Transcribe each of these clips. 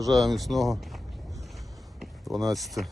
Бажаю міцного 12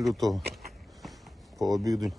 лютого по обіду.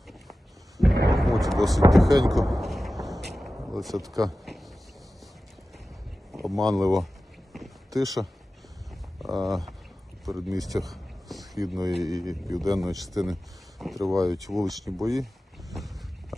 Бахмуті досить тихенько, але це така обманлива тиша. В передмістях східної і південної частини тривають вуличні бої.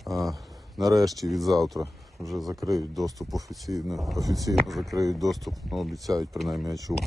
А нарешті від завтра вже закриють доступ офіційно, офіційно закриють доступ, ну, обіцяють принаймні я чув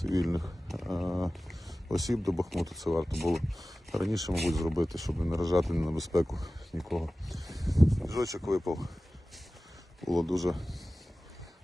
цивільних е, осіб до Бахмуту. Це варто було раніше, мабуть, зробити, щоб не наражати на небезпеку нікого. Сніжочок випав. Було дуже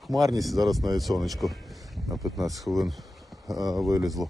хмарність, зараз навіть сонечко на 15 хвилин е, вилізло.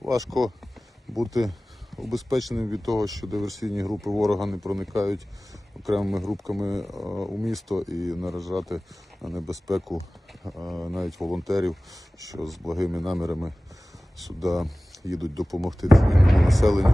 Важко бути убезпеченим від того, що диверсійні групи ворога не проникають окремими групками е, у місто і наражати на небезпеку е, навіть волонтерів, що з благими намірами сюди їдуть допомогти цивільному населенню.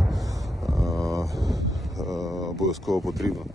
Е, Обов'язково потрібно.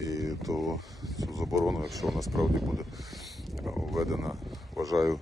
І то цю заборону, якщо вона справді буде введена, вважаю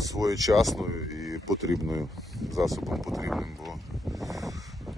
своєчасною і потрібною засобом потрібним, бо,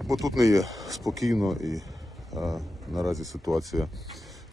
бо тут не є спокійно і наразі ситуація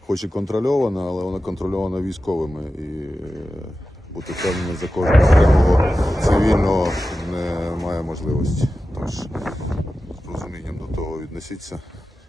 хоч і контрольована, але вона контрольована військовими і е, бути впевненим за кожного окремого цивільного немає можливості. Тож з розумінням до того віднесіться.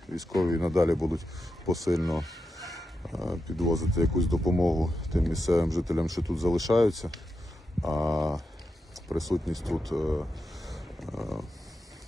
Військові надалі будуть посильно е, підвозити якусь допомогу тим місцевим жителям, що тут залишаються. А присутність тут е,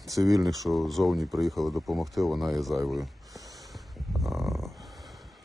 цивільних, що зовні приїхали допомогти, вона є зайвою.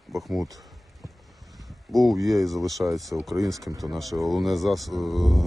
Бахмут був, є і залишається українським, то наше головне е,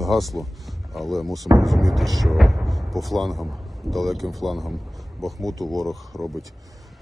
гасло, але мусимо розуміти, що по флангам, далеким флангам Бахмуту ворог робить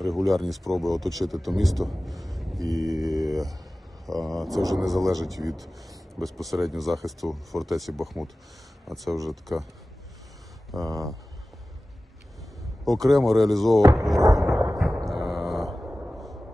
регулярні спроби оточити то місто. І це вже не залежить від безпосередньо захисту фортеці Бахмут. А це вже така окремо реалізована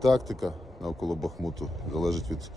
тактика навколо Бахмуту залежить від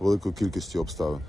великої кількості обставин.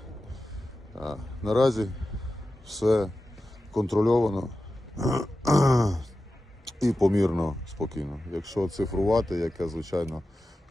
Наразі все контрольовано і помірно спокійно. Якщо цифрувати, як я звичайно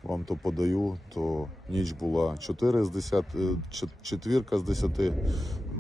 вам то подаю, то ніч була 4 з 10, е, чет- четвірка з 10,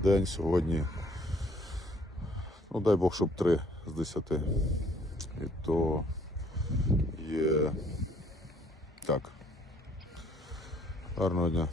день сьогодні, ну дай Бог, щоб 3 з 10. І то є так. Гарного дня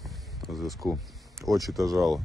на зв'язку. Очі та жало.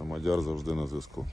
А мадяр завжди на зв'язку.